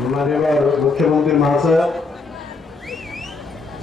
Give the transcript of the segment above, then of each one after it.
मुख्यमंत्री महाशय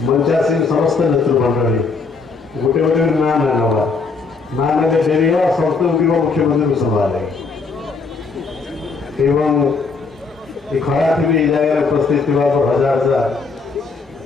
मंचासीन समस्त नेतृमंडळी गोटे गोटे ना ना नवा ना ना डेरी समस्त मुख्यमंत्री संभाले एवं खड़ा थी ये जगह उपस्थित थी हज़ार हज़ार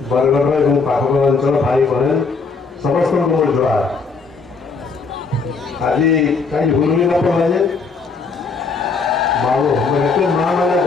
बरगढ़ और पाखक अंचल भाई बहन समस्त मोर जोहार आज, कहीं भूल भी ना पड़ा। बाबू मैं ना मैंने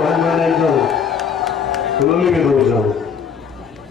ଫୁଲଲି ବି ଦଉଛନ୍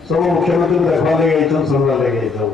ସବୁ ମୁଖ୍ୟମନ୍ତ୍ରୀଙ୍କୁ ଦେଖବା ଲାଗି ଆଇଛନ୍ ଶୁଣବା ଲାଗି ଆଇଛନ୍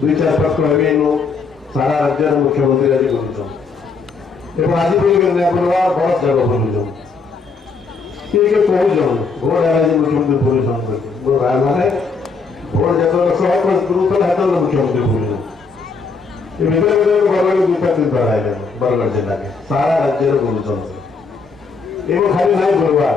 ଦୁଇ ଚାରି ପାଖ କହିବେ ଇନୁ ସାରା ରାଜ୍ୟର ମୁଖ୍ୟମନ୍ତ୍ରୀ ଆଜି ବୁଲୁଛନ୍ ଏବଂ ଆଜି ବୁଲିକରି ନାଇଁ ବୁଲବା ବରଫ ଜାଗ ବୁଲୁଛନ୍ କିଏ କିଏ କହୁଛନ୍ ଭୋଟ ଆଜି ମୁଖ୍ୟମନ୍ତ୍ରୀ ବୁଲୁଛନ୍ ବୋଲି ମୋ ଭାଇ ମାନେ ଭୋଟ ଯେତେବେଳେ ଶହେ ବର୍ଷ ଦୂରୁଥିଲା ସେତେବେଳେ ମୁଖ୍ୟମନ୍ତ୍ରୀ ବୁଲୁଛନ୍ ଏ ଭିତରେ ଭିତରେ ବରଗଡ଼ ଦୁଇ ଚାରି ଦିନ ଧରା ହେଇଗଲା ବରଗଡ଼ ଜିଲ୍ଲାକେ ସାରା ରାଜ୍ୟରେ ବୁଲୁଛନ୍ ସେ ଏବଂ ଖାଲି ନାଇଁ ବୁଲବା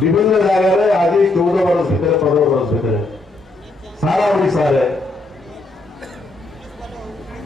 ବିଭିନ୍ନ ଜାଗାରେ ଆଜି ଚଉଦ ବର୍ଷ ଭିତରେ ପନ୍ଦର ବର୍ଷ ଭିତରେ ସାରା ଓଡ଼ିଶାରେ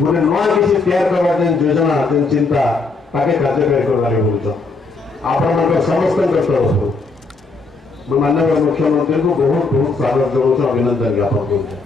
ଗୋଟେ ନୂଆ କିଛି ତିଆରି କରିବା ଯେନ୍ ଯୋଜନା ଯେନ୍ ଚିନ୍ତା ତାକେ କାର୍ଯ୍ୟକାରୀ କରିବାରେ ବୁଲୁଛ ଆପଣମାନଙ୍କ ସମସ୍ତଙ୍କ ତରଫରୁ ମୁଁ ମାନ୍ୟବର ମୁଖ୍ୟମନ୍ତ୍ରୀଙ୍କୁ ବହୁତ ବହୁତ ସ୍ୱାଗତ ଜଣାଉଛି ଅଭିନନ୍ଦନ ଜ୍ଞାପନ କରୁଛେ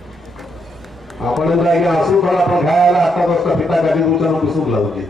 ଆପଣ ଯେମିତି ଆଜ୍ଞା ଆସୁଥଳ ଆପଣ ଖାଇବା ହେଲା ଆଠଟା ଦଶଟା ପିତା କାଟି ଦଉଛନ୍ ଆମକୁ ସୁଖ ଲାଗୁଛି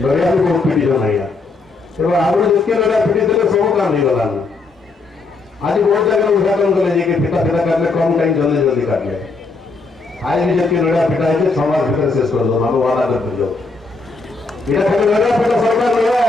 ନଡ଼ିଆ ବି ବହୁତ ପିଟିଛନ୍ ଆଜ୍ଞା ଏବଂ ଆଗରୁ ଯେତିକି ନଡ଼ିଆ ପିଟିଥିଲେ ସବୁ କାମ ହେଇଗଲାନି आज बहुत जगह उद्घाटन कले जे पिता पिता करले कम टाइम जल्दी जल्दी करले आज भी जबकि नड़ा पिटा है छह मास भीतर शेष कर दो, हम वादा कर दो इधर खाली नड़ा पिटा तो सरकार नहीं है।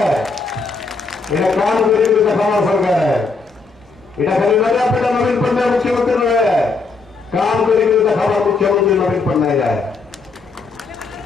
इधर काम करे तो सफावा सरकार है। इधर खाली नड़ा पिटा तो नवीन पटनायक मुख्यमंत्री नहीं है। काम करे तो सफावा मुख्यमंत्री नवीन पटनायक है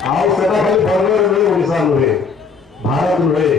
आओ, सदा खाली बॉर्डर में ओडिसा में भारत में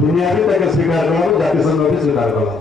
दुनिया भी तक स्वीकार करो जाति संघ भी स्वीकार करो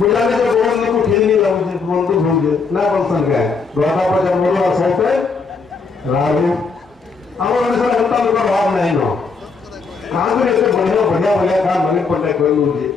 मुझे जो बोल लोग ठीक नहीं लगुचे बंधु होंगे ना बंसन का गहना पर जब बोलो सोते रागु हम ओडिशा जनता लोग भाव नहीं नो। कहाँ को ऐसे बढ़िया बढ़िया बढ़िया काम नवीन पटनायक कोई लोग जी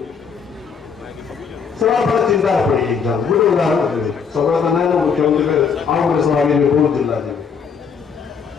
सवाल बड़ा चिंता पड़ी एकदम गुड उदाहरण दे। सगळं तर नाही ना मुख्यमंत्री आम सभागी में बहुत जिल्हा दे।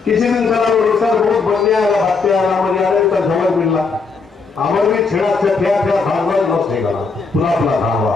किसी दिन सारा ओडिशा बहुत बन्या हमारे भी छेड़ा से प्यार प्यार धारवा नष्ट है करा पूरा पूरा धारवा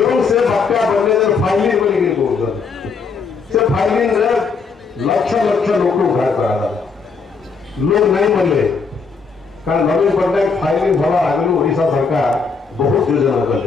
एवं से भक्का बनने दर फाइलिंग बनी गई बोलकर से फाइलिंग दर लक्ष लक्ष लोगों को घर करा लोग नहीं बनले कारण नवीन पटनायक फाइलिंग भरा आगलू ओडिशा सरकार. बहुत योजना कर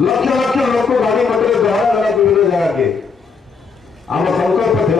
लक्ष लक्ष लोग गाड़ी मतलब जरा जरा विभिन्न जगह के आम संकल्प थे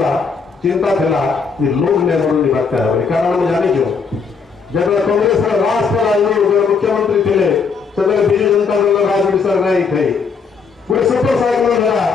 चिंता थे लोग नहीं बनने बात कर कारण जाने क्यों ଜାଣିଛୁ ଯେତେବେଳେ କଂଗ୍ରେସର ରାଜ પર ଆଇନୁ ମୁଖ୍ୟମନ୍ତ୍ରୀ ଥିଲେ ସେତେବେଳେ ବିଜୁ ଜନତା ଦଳ ରାଜ ଓଡ଼ିଶାରେ ନାହିଁ ଥାଇ ଗୋଟେ ସୁପର ସାଇକେଲ ହେଲା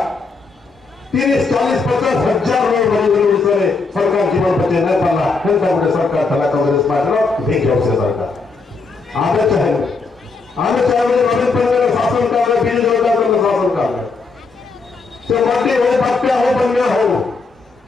ତିରିଶ ଚାଳିଶ ପଚାଶ ହଜାର ଲୋକ ବନିଗଲେ ଓଡ଼ିଶାରେ ସରକାର ଜୀବନ ବଞ୍ଚେଇ ନାଇଁ ପାରିଲା ସେନ୍ତା ଗୋଟେ ସରକାର ଥିଲା କଂଗ୍ରେସ ପାର୍ଟିର ଦେଖିବ ସେ ସରକାର ଆମେ ଚାହିଁବୁ ଆମେ ଚାହିଁବୁ ଯେ ନବୀନ ପଟ୍ଟନାୟକ ଶାସନ କାଳରେ ବିଜୁ ଜନତା ଦଳର ଶାସନ କାଳରେ ସେ ମଣ୍ଡି ହଉ ବାତ୍ୟା ହଉ ବନ୍ୟା ହଉ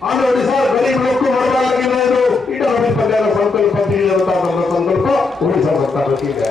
ଆମେ ଓଡ଼ିଶାର ଗରିବ ଲୋକକୁ ମରବା ଲାଗି ନାହିଁ ଦଉ ଏଇଟା ନବୀନ ପଟ୍ଟନାୟକ ସଂକଳ୍ପ ବିଜୁ ଜନତା ଦଳର ସଂକଳ୍ପ ଓଡ଼ିଶା ସରକାର ରଖିଲେ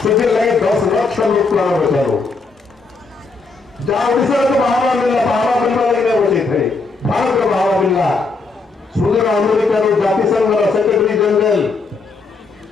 ସେଥିଲାଗି ଦଶ ଲକ୍ଷ ଲୋକକୁ ଆମେ ବଚାଉ ଯାହା ଓଡ଼ିଶାରେ ତ ବାହାବା ମିଳିଲା ବାହାବା ମିଳିବା ଲାଗି ନାହିଁ ବଚେଇଥାଏ ଭାରତର ବାହାବା ମିଳିଲା ସୁଦୂର ଆମେରିକାର ଜାତିସଂଘର ସେକ୍ରେଟାରୀ ଜେନେରାଲ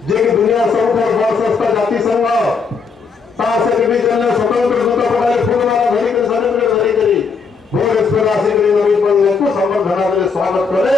ଯିଏକି ଦୁନିଆ ସବୁଠାରୁ ବଡ଼ ସଂସ୍ଥା ଜାତିସଂଘ ତା ସେକ୍ରେଟାରୀ ଜେନେରାଲ ସ୍ୱତନ୍ତ୍ର ଦୂତ ପଠାଇଲେ ଫୁଲମାଳ ଧରିକରି ସାର୍ଟିଫିକେଟ ଧରିକରି ଭୋଟ ଏକ୍ସପ୍ରେସ ଆସିକରି ନବୀନ ପଟ୍ଟନାୟକଙ୍କୁ ସମ୍ବର୍ଦ୍ଧନା ଦେଲେ ସ୍ୱାଗତ କଲେ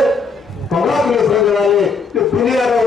କଂଗ୍ରାଚୁଲେସନ ଜଣାଇଲେ ଯେ ଦୁନିଆର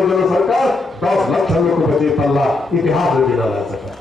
ಯೋಜನೆ सरकार, दस लक्ष लोगों बचे पल्ला। इतिहास में बिना ला सका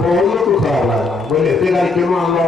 बहुत को खराब लगा बोले इतने गाड़ी क्यों मान लो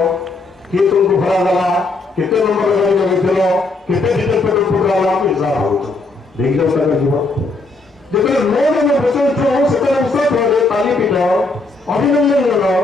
कि तुमको खराब लगा कितने नंबर गाड़ी लगे चलो कितने डीजल पे तुमको खराब लगा हिसाब हो तो। देख लो सर जीवन जितने लोग में बचे, जो हो सकता है उसका थोड़ा देर ताली पिटाओ अभिनंदन लगाओ।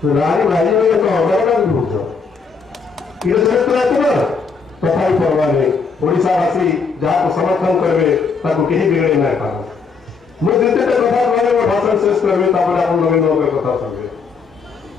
तो रानी भाई ने तो हमारा काम भी हो जाओ। इधर से तो रहते ना सफ़ाई करवा रहे ଓଡ଼ିଶାବାସୀ ଯାହାକୁ ସମର୍ଥନ କରିବେ ତାକୁ କେହି ବିଗଡ଼େଇ ନାଇପାର ମୁଁ ଯେତେଟା କଥା କହିଲେ ମୋ ଭାଷଣ ଶେଷ କରିବି ତାପରେ ଆପଣ ନବୀନ ବାବୁଙ୍କ କଥା ଶୁଣିବେ।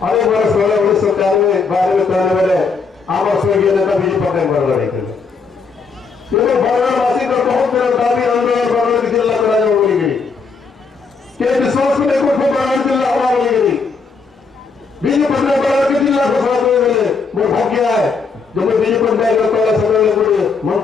ଅନେକ ବର୍ଷ ତଳେ ଉଣେଇଶହ ଏକାନବେ ବାନବେ ତେରାନବେରେ ଆମ ସ୍ୱର୍ଗୀୟ ନେତା ବିଜୁ ପଟ୍ଟନାୟକ ବରଗଡ଼ ହେଇଥିଲେ କିନ୍ତୁ ବରଗଡ଼ବାସୀଙ୍କ ବହୁତ ଦାବି ଆନ୍ଦୋଳନ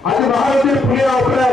આજે મહારાજની પુણ્ય ઉપરે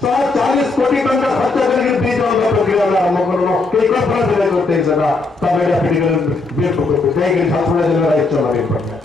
સો ચાલીસ કોટી ટંકા ખર્ચ કરીને બ્રિજ આવતા ಪ್ರಕ್ರಿಯೆ ಮೊಮ್ಮಕ್ಕಳು ಕೈಕೊಪ್ಪನ ಬೆಲೆ ಗೊತ್ತೈತೆ ಸರ ತಾವೇಡ ಪಿಡಿಗಳನ್ನು ಬೀಳ್ಕೊಬೇಕು ಕೈಗೆ ಸಂಪ್ರದಾಯದಲ್ಲ ಇತ್ತು ನಮಗೆ ಪಟ್ಟೆ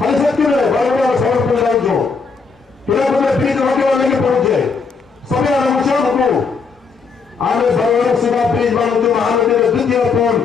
ಕಲಿಸುತ್ತಿಲ್ಲ ಬರಬರ ಸಮರ್ಪಣೆಗಳಾಯಿತು ಕೆಲವೊಂದು ಬೀಜ ಹೊಗೆ ಒಳಗೆ ಬರುತ್ತೆ ಸಮಯ ನಮಗೆ ಆಮೇಲೆ ಬರವರು ಸಿಗ ಬ್ರಿಜ್ ಮಾಡೋದು ಮಹಾನದಿಯ ದ್ವಿತೀಯ ಫೋನ್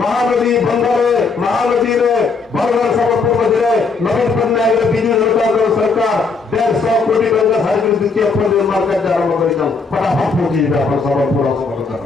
ಮಹಾನದಿ ಬಂದರೆ ಮಹಾನದಿ ಇದೆ ಬರಗಾಲ ಸಮರ್ಪಣೆ ನಗರ ಪಂಚಾಯತ್ ಬಿಜೆಪಿ ಸರ್ಕಾರಗಳು ಸರ್ಕಾರ डेढ़ सौ कोटी रुपए हर दिन के ऊपर निर्माण का आरंभ कर दो फटाफट हो जी व्यापार सब पूरा सब कर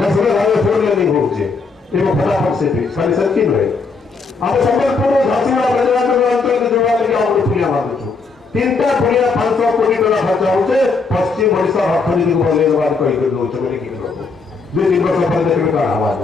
नसरे वाले फोन नहीं हो जे ये फटाफट से भी सारी सर की है अब संबल पूरा झांसी वाला बजरा के अंतर के जुड़ा लेके और पुलिया मार दो তিনটা পুরিয়া পাঁচশো কোটি টাকা খরচা হচ্ছে পশ্চিম ওড়িশা অর্থনীতি বলে দেওয়ার কয়েক দিন হচ্ছে বলে কি করব দুই তিন বছর পরে দেখবে কার আওয়াজ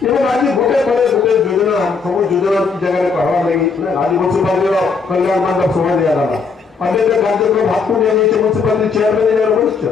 ହବାର ଏବଂ ଆଜି ଗୋଟେ ପରେ ଗୋଟେ ଯୋଜନା ସବୁ ଯୋଜନା ଜାଗାରେ କହିବା ଲାଗି ଆଜି ମ୍ୟୁନିସିପାଲିଟିର କଲ୍ୟାଣ ମଣ୍ଡପ ସମୟ ଦିଆଗଲା ଅନେକ କାର୍ଯ୍ୟକ୍ରମ ହାତକୁ ନିଆଯାଇଛି ମ୍ୟୁନିସିପାଲିଟି ଚେୟାରମ୍ୟାନ ଜାଗାରେ ବସିଛ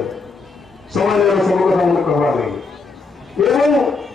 ସମୟ ଦେବାର ସବୁ କଥା ମନେ କହିବା ଲାଗି ଏବଂ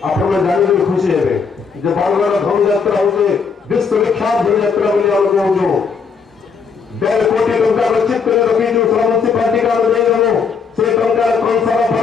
ଆପଣମାନେ ଜାଣିଲେ ଖୁସି ହେବେ ଯେ ବାରଗଡ଼ ଧନୁଯାତ୍ରା ହଉଛି ବିଶ୍ୱବିଖ୍ୟାତ ଧନୁଯାତ୍ରା ବୋଲି ଆମେ କହୁଛୁ ଦେଢ଼ କୋଟି ଟଙ୍କା ନିଶ୍ଚିତ କରି ରଖିଛୁ ମ୍ୟୁନିସିପାଲିଟିକୁ ଆମେ ଦେଇଦେବୁ ସେ ଟଙ୍କାର କଂସର ପରମାନେଣ୍ଟ ମଣ୍ଡପ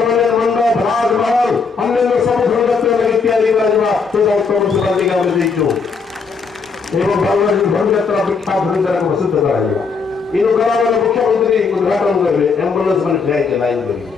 ಶ್ರದ್ಧೆಗಾಗಬೇಕು ನೀವು ಭಾಗವಹಿಸಿ ಬಂದ ಹತ್ರ ಬಿಟ್ಟು ಭ್ರಮಚಾರಕ್ಕೆ ಪ್ರಸಿದ್ಧರಾಗಿಲ್ಲ ಇದು ಕರಾವಳಿ ಮುಖ್ಯಮಂತ್ರಿ ಉದ್ಘಾಟನೆ ಆಂಬುಲೆನ್ಸ್ ಮನೆ ನ್ಯಾಯಕ್ಕೆ ನಾಯಿಗಳಿಗೆ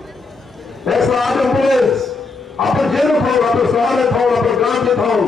ऐसा आज एंबुलेंस आप जेल थाऊ आप सहारे थाऊ आप गाँव के थाऊ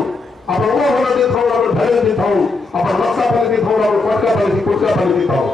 आप वो होना के थाऊ आप भैरव के थाऊ आप नक्शा पर के थाऊ आप कोटका पर के कोटका पर के थाऊ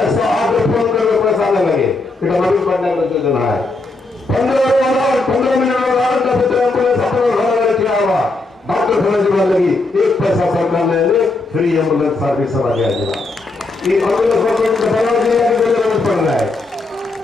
ऐसा आज फ़ोन करके पैसा लगे कि डबल बनने का जो जना है पंद्रह पंद्रह मिनट का डॉक्टर घर जीवन लगी, एक पैसा सरकार ने ले, फ्री एंबुलेंस सर्विस सेवा दिया जाएगा ये एंबुलेंस को बना जिला के ज़रूरत पड़ रहा है।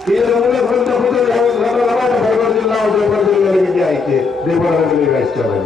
ये एंबुलेंस को जब खुद घर लगा तो बरगढ़ जिला और देवघर ज़िले में भी आई थे। देवघर में भी वैसे चल रही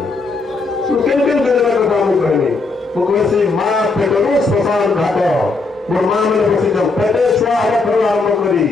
तो किन किन योजना का काम कहने वो कैसे माँ पेटरो श्मशान घाट? मोर माँ मैंने बसी जब पेटे छुआ हवा करो आरंभ करी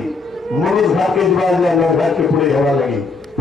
मनुष घाट के दिया नर घाट के पूरे हवा लगी।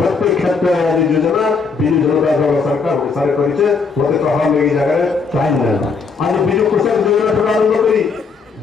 প্রত্যেক ক্ষেত্রে আমাদের যোজনা বিজু জনতা দল সরকার ଓଡ଼ିଶାରେ କରିଛେ ମୋତେ କହିବାର ଲାଗି ଜାଗାରେ ଟାଇମ୍ ନାହିଁ ଆମେ ବିଜୁ କୃଷକ ଯୋଜନାଠାରୁ ଆରମ୍ଭ କରି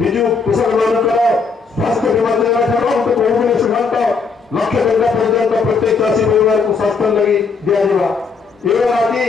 ବିଜୁ କୃଷକମାନଙ୍କର ସ୍ୱାସ୍ଥ୍ୟ ବୀମା ଯୋଜନାଠାରୁ ଆମକୁ କହୁଥିଲେ ସିଦ୍ଧାନ୍ତ ଲକ୍ଷ ଟଙ୍କା ପର୍ଯ୍ୟନ୍ତ ପ୍ରତ୍ୟେକ ଚାଷୀ ପରିବାରକୁ ସ୍ୱାସ୍ଥ୍ୟ ଲାଗି ଦିଆଯିବ ଏବଂ ଆଜି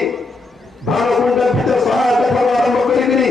ଧାନ କୁଇଣ୍ଟାଲ ଭିତରେ ସହାୟତା ଠାରୁ ଆରମ୍ଭ କରିକିରି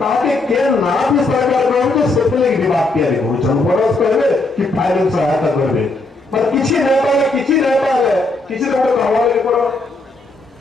ତାହାକେ କେ ନା ବି ସରକାର କରନ୍ତୁ ସେଥିଲାଗି ବିବାଦ ତିଆରି କରୁଛନ୍ ବରସ କହିବେ କି ଫାଇନାନ୍ସ ସହାୟତା କରିବେ ମାନେ କିଛି ନେବା କିଛି ନେବା ପାଇଲେ କିଛି ନାଇଁ ପାଇଲେ କିଛି ତ ଗୋଟେ କହବା ଲାଗି ପଡ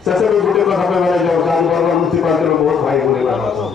ଶେଷରେ ଗୋଟେ କଥା କହିବାରେ ଯାଉ ଯାନ ବରଗଡ଼ ମ୍ୟୁନିସିପାଲିଟିର ବହୁତ ଭାଇ ଭଉଣୀ ମାନେ ଅଛନ୍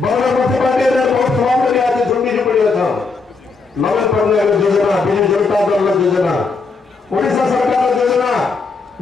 ବରଗଡ଼ ମ୍ୟୁନିସିପାଲିଟିରେ ବହୁତ ସଭାପତି ଅଛି ଝୁଣ୍ଡି ଝୁପଡ଼ି ଅଛନ୍ ନବୀନ ପଟ୍ଟନାୟକ ଯୋଜନା ବିଜୁ ଜନତା ଦଳର ଯୋଜନା ଓଡ଼ିଶା ସରକାରର ଯୋଜନା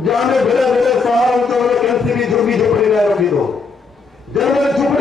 ଯେ ଆମେ ଧୀରେ ଧୀରେ ସହର ଅଞ୍ଚଳରେ କେମିତି ବି ଝୁଣ୍ଡି ଝୁପଡ଼ିରେ ରଖିଦଉ ଯେଉଁମାନେ ଝୁପଡ଼ିରେ ରହୁଛି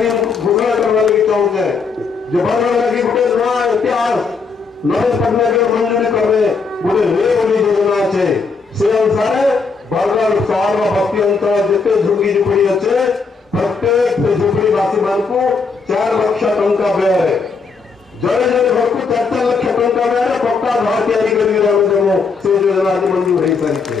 યોજનાઓ તે યોજના આજે મંજૂર નહીં થઈ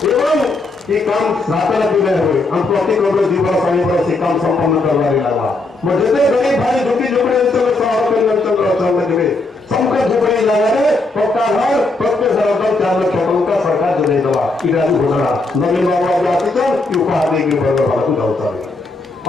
છે એવું એ કામ સાતના પીલે હોય અને પ્રતિ કોંગ્રેસ દિવસ અને વર્ષે કામ સંપન્ન કરવા લાગવા म्हणजे ते गरीब भाई झुकी झुकड़े अंतर्गत आरोपी अंतर्गत समझे सबका झुकड़े लगाने पक्का घर पक्के सरकार चार लाख रुपये का सरकार जो नहीं दवा इरादू घोषणा नवीन बाबा जाति तो उपहार देंगे बड़ा बड़ा कुछ होता है।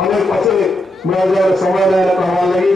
અને પછી મેં જયારે સમય કહેવા લઈ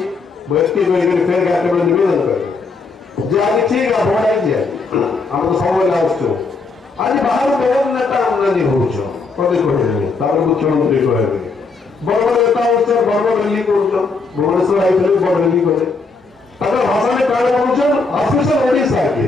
બસ્તી મેળવીને ફેર ગાંઠે નિવેદન કર્યું যে আমি ঠিক ଆପଣେଇଛି ଆମର ସମୟ ଲାଗୁଛୁ ଆଜି ବାହାରୁ ବଡ଼ ନେତା ଆମଦାନୀ ହଉଛ କଦି କହିଲେଣି ତାପରେ ମୁଖ୍ୟମନ୍ତ୍ରୀ କହିଲେ ବଡ଼ ବଡ଼ ନେତା ହଉଛ ବଡ଼ ବଡ଼ ରିଲି କରୁଛ ଭୁବନେଶ୍ୱର ଆଇଥିଲେ ବଡ଼ ରିଲି କଲେ ତାପରେ ଭାଷାରେ କାଣ ବନୁଛନ୍ ଅଫିସର ଓଡ଼ିଶା କେ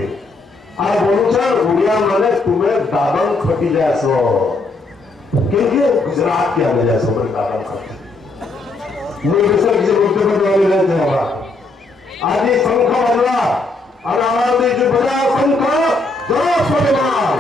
ଆଉ ବନୁଛନ୍ ଓଡ଼ିଆ ମାନେ ତୁମେ ଦାଦନ ଖଟି ଯାଏସ କେମିତି ଗୁଜରାଟ କେ ଆମେ ଯାଏସ ମାନେ ଦାଦନ ଖଟି ମୁଁ ବିଷୟରେ କିଛି ବକ୍ତବ୍ୟ ଦେବାକୁ ଯାଇ ହେବା ଆଜି ଶଙ୍ଖ ବାଜବା बजा जरा स्वाभिमान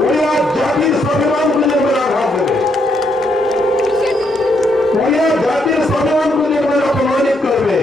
उड्या जातीर स्वाभिमान को निर्माण घात देवे उड्या जातीर स्वाभिमान को निर्माण अपमानित करवे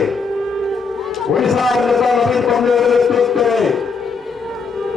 ओडिशा नेता नवीन पन्ने नेतृत्व करे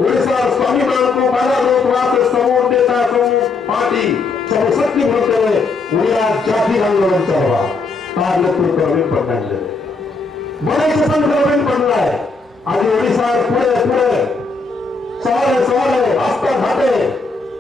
ओडिशा स्वाभिमान को बाला लोकवाद समूह नेता समूह पार्टी चौसठी बोलते हुए उड्या जातीर आंदोलन चलवा तार नेतृत्व नवीन पडणार बरेचसे संघ नवीन पडलाय आणि આજે ઓડિશા પુણે પુણે સવારે સવારે આસ્તા ઘાટે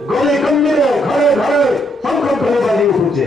ગલી ગંભીરે ઘરે ઘરે સંકલ્પ લેવા જેવું છે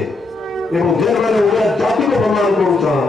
એવું જે મને ઓડિયા જાતિનું પ્રમાણ કરું છું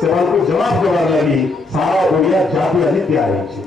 સેવાનું જવાબ દેવા લાગી સારા ઓડિયા જાતિ અનિત્ય આવી છે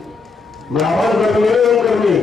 મેં આભાર કરવી એમ કરવી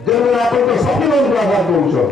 જેમને આપણને સપ્લિમેન્ટ આભાર કરું છું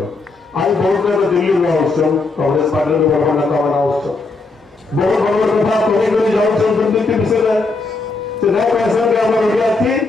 આજે બહુતને દિલ્હીનો આવશો કોંગ્રેસ પાર્ટીનો બરોબર નકાવાનો આવશો બરોબર બરોબર કથા કોને કોઈ જાઉં છું દિલ્હી વિશે ચુનાવ પ્રસંગે અમે ઉભ્યાથી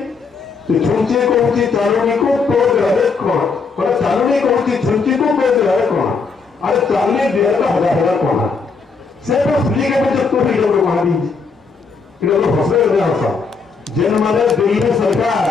ઝુંચી કોણથી તાલુનીકુ કોદ હરકોણ અને તાલુની કોણથી ઝુંચીકુ કોદ હરકોણ અને તાલની બેરક હજાર હજાર કોણ સેપ ફ્રી કે બચત તો ફ્રી લોકો મહાદી એટલે તો ફસે રહ્યા હતા જેન મારે દિલ્હી સરકાર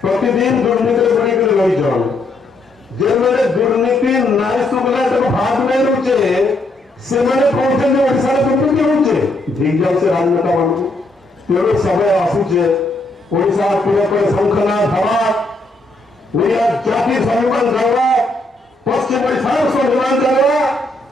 પ્રતિદિન દુર્નીતિ બની કરી લઈ જવાનું જેન મારે દુર્નીતિ નાય સુગલા તક ભાગ મે રૂચે સેમાને કોણ છે ઓડિશાને પ્રતિ રૂચે ઢીંગ જાવ સે રાજનેતા વાળું ତେଣୁ ସମୟ ଆସୁଛେ ଓଡିଶା ପୁରା ପରେ ଶୃଙ୍ଖଳା ଧବା ଓଡ଼ିଆ ଜାତି ସ୍ୱାଭିମାନ ଦେବା ପଶ୍ଚିମ ଓଡ଼ିଶାର ସ୍ୱାଭିମାନ ଦେବା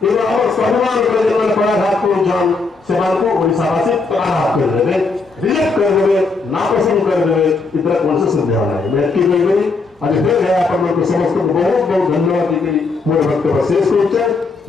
ଏବଂ ଆମର ସ୍ୱାଭିମାନ ଉପରେ ଯେଉଁମାନେ ପରାଘାତ କରୁଛନ୍ ସେମାନଙ୍କୁ ଓଡ଼ିଶାବାସୀ ପରାଘାତ କରିଦେବେ ରିଜେକ୍ଟ କରିଦେବେ ନାପସନ୍ଦ କରିଦେବେ ଏଥିରେ କୌଣସି ସନ୍ଦେହ ନାହିଁ ମୁଁ ଏତିକି କହିବି ଆଜି ଫେର ଏହା ଆପଣମାନଙ୍କୁ ସମସ୍ତଙ୍କୁ ବହୁତ ବହୁତ ଧନ୍ୟବାଦ ଦେଇକରି ମୋର ବକ୍ତବ୍ୟ ଶେଷ କରୁଛେ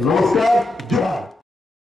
ନମସ୍କାର ଜୁହାର